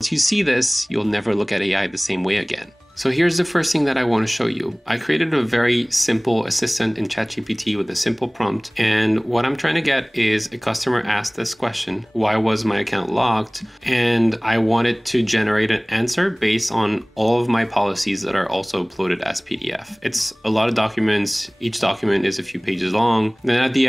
Once you see this, you'll never look at AI the same way again. So here's the first thing that I want to show you. I created a very simple assistant in ChatGPT with a simple prompt. And what I'm trying to get is a customer asked this question, why was my account locked? And I wanted to generate an answer based on all of my policies that are also uploaded as PDF. It's a lot of documents. Each document is a few pages long. Then at the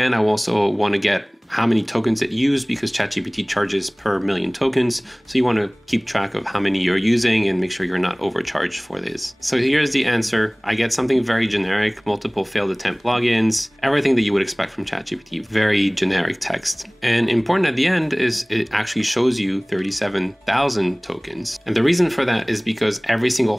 end, I also want to get how many tokens it used because ChatGPT charges per million tokens. So you want to keep track of how many you're using and make sure you're not overcharged for this. So here's the answer. I get something very generic, multiple failed attempt logins, everything that you would expect from ChatGPT, very generic text. And important at the end is it actually shows you 37,000 tokens. And the reason for that is because every single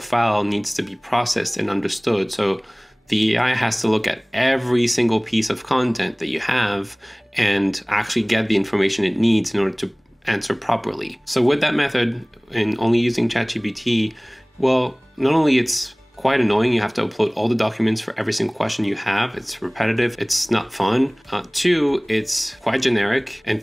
file needs to be processed and understood. So the AI has to look at every single piece of content that you have and actually get the information it needs in order to answer properly. So with that method and only using ChatGPT, well, not only it's quite annoying. You have to upload all the documents for every single question you have. It's repetitive. It's not fun. Uh, two, it's quite generic. And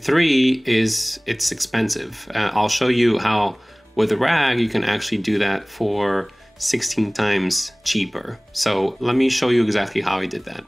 three is it's expensive. Uh, I'll show you how with a RAG, you can actually do that for 16 times cheaper. So let me show you exactly how I did that.